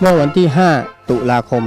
เมื่อวันที่ 5 ตุลาคม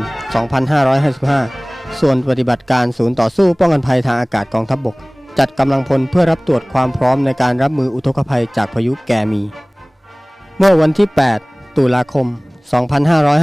2555 ส่วนปฏิบัติการศูนย์ต่อสู้ป้องกันภัยทางอากาศกองทัพบก จัดกำลังพลเพื่อรับตรวจความพร้อมในการรับมืออุทกภัยจากพายุแกมี เมื่อวันที่ 8 ตุลาคม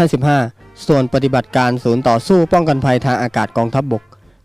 2555 ส่วนปฏิบัติการศูนย์ต่อสู้ป้องกันภัยทางอากาศกองทัพบก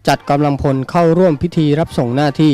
จัดกำลังพลเข้าร่วมพิธีรับส่งหน้าที่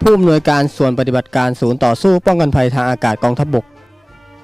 ผู้อำนวยการส่วนปฏิบัติการศูนย์ต่อสู้ป้องกันภัยทางอากาศกองทัพบก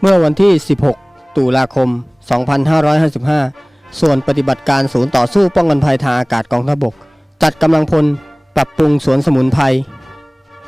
เมื่อวันที่ 16 ตุลาคม 2555 ส่วนปฏิบัติการศูนย์ต่อสู้ป้องกันภัยทางอากาศกองทัพบก จัดกำลังพลปรับปรุงสวนสมุนไพร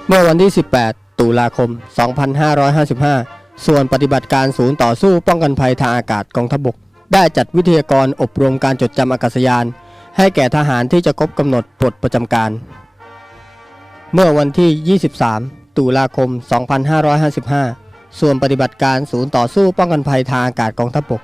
เมื่อวันที่ 18 ตุลาคม 2555 ส่วนปฏิบัติการศูนย์ต่อสู้ป้องกันภัยทางอากาศกองทัพบก ได้จัดวิทยากรอบรมการจดจำอากาศยาน ให้แก่ทหารที่จะครบกำหนดปลดประจำการ เมื่อวันที่ 23 ตุลาคม 2555 ส่วนปฏิบัติการศูนย์ต่อสู้ป้องกันภัยทางอากาศกองทัพบก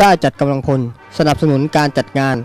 ได้จัดกำลังพล สนับสนุนการจัดงาน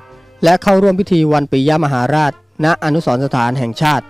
และเข้าร่วมพิธีวันปิยมหาราช ณอนุสรสถานแห่งชาติ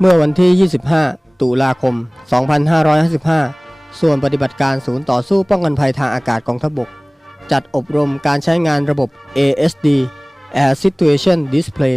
เมื่อวันที่ 25 ตุลาคม 2555 ส่วนปฏิบัติการศูนย์ต่อสู้ป้องกันภัยทางอากาศกองทัพบก จัดอบรมการใช้งานระบบ ASD Air Situation Display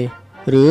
หรือ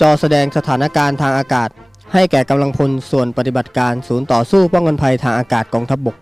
จอแสดงสถานการณ์ทางอากาศ ให้แก่กำลังพลส่วนปฏิบัติการศูนย์ต่อสู้ป้องกันภัยทางอากาศกองทัพบก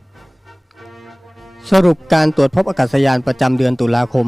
สรุปการตรวจพบอากาศยานประจำเดือนตุลาคม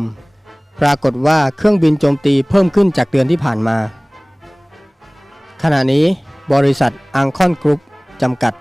ปรากฏว่าเครื่องบินโจมตีเพิ่มขึ้นจากเดือนที่ผ่านมา ขณะนี้บริษัทอังคอนกรุ๊ปจำกัด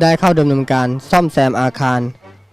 ได้เข้าดำเนินการซ่อมแซมอาคาร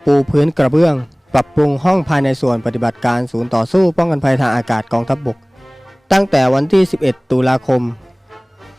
ปูพื้นกระเบื้อง ปรับปรุงห้องภายในส่วนปฏิบัติการศูนย์ต่อสู้ป้องกันภัยทางอากาศกองทัพบกตั้งแต่วันที่ 11 ตุลาคม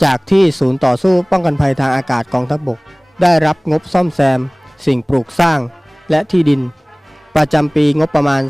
จากที่ศูนย์ต่อสู้ป้องกันภัยทางอากาศกองทัพบก ได้รับงบซ่อมแซม สิ่งปลูกสร้างและที่ดิน ประจำปีงบประมาณ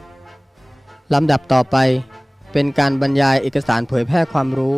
2554 ลำดับต่อไปเป็นการบรรยายเอกสารเผยแพร่ความรู้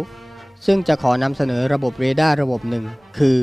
ซึ่งจะขอนำเสนอระบบเรดาร์ระบบหนึ่งคือ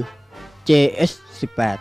JH18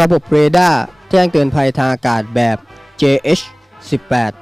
ระบบเรดาร์แจ้งเตือนภัยทางอากาศแบบ JH18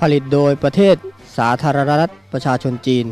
ผลิตโดยประเทศ สาธารณรัฐประชาชนจีน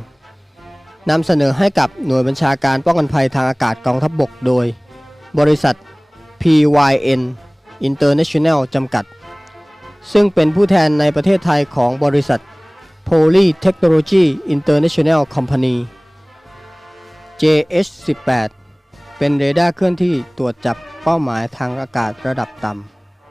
นำเสนอให้กับหน่วยบัญชาการป้องกันภัยทางอากาศกองทัพบบกโดย บริษัท PYN International จำกัด ซึ่งเป็นผู้แทนในประเทศไทยของบริษัท Poly Technology International Company JH18 เป็นเรดาร์เคลื่อนที่ตรวจจับเป้าหมายทางอากาศระดับต่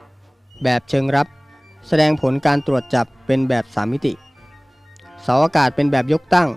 ำแบบเชิงรับ แสดงผลการตรวจจับเป็นแบบ 3 มิติ เสาอากาศเป็นแบบยกตั้ง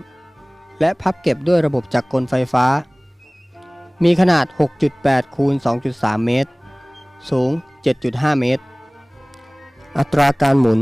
และพับเก็บด้วยระบบจักรกลไฟฟ้า มีขนาด 6.8 คูณ 2.3 เมตร สูง 7.5 เมตร อัตราการหมุน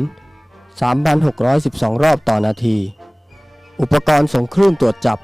3,612 รอบต่อนาที อุปกรณ์ส่งคลื่นตรวจจับ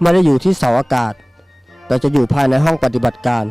ไม่ได้อยู่ที่เสาอากาศ แต่จะอยู่ภายในห้องปฏิบัติการ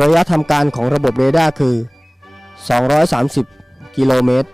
ระยะทำการของระบบเรดาร์คือ 230 กิโลเมตร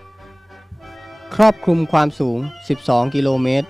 ครอบคลุมความสูง 12 กิโลเมตร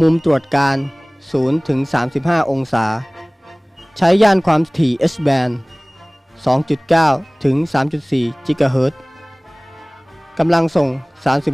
มุมตรวจการ 0 ถึง 35 องศา ใช้ย่านความถี่ S band 2.9 ถึง 3.4 กิกะเฮิรตซ์กำลังส่ง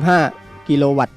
35 กิโลวัตต์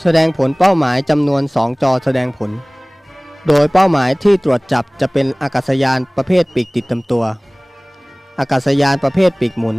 แสดงผลเป้าหมายจำนวน 2 จอแสดงผล โดยเป้าหมายที่ตรวจจับจะเป็นอากาศยานประเภทปีกติดต็มตัว อากาศยานประเภทปีกหมุน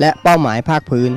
และเป้าหมายภาคพื้น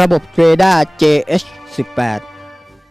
ระบบเรดาร์ JH18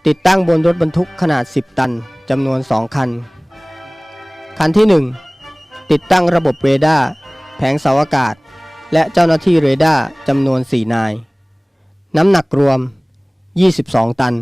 ติดตั้งบนรถบรรทุกขนาด 10 ตันจำนวน 2 คัน คันที่ 1 ติดตั้งระบบเรดาร์แผงเสาอากาศ และเจ้าหน้าที่เรดาร์จำนวน 4 นาย น้ำหนักรวม 22 ตัน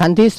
คันที่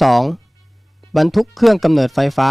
2 บรรทุกเครื่องกำเนิดไฟฟ้า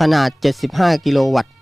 ขนาด 75 กิโลวัตต์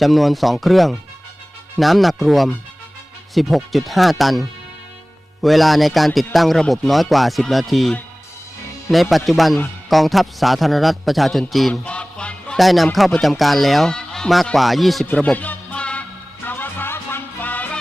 จำนวน 2 เครื่อง น้ำหนักรวม 16.5 ตัน เวลาในการติดตั้งระบบน้อยกว่า 10 นาที ในปัจจุบันกองทัพสาธารณรัฐประชาชนจีน ได้นำเข้าประจำการแล้วมากกว่า 20 ระบบ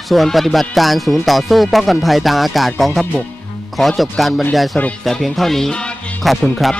ส่วนปฏิบัติการศูนย์ต่อสู้ป้องกันภัยทางอากาศกองทัพบบก ขอจบการบรรยายสรุปแต่เพียงเท่านี้ ขอบคุณครับ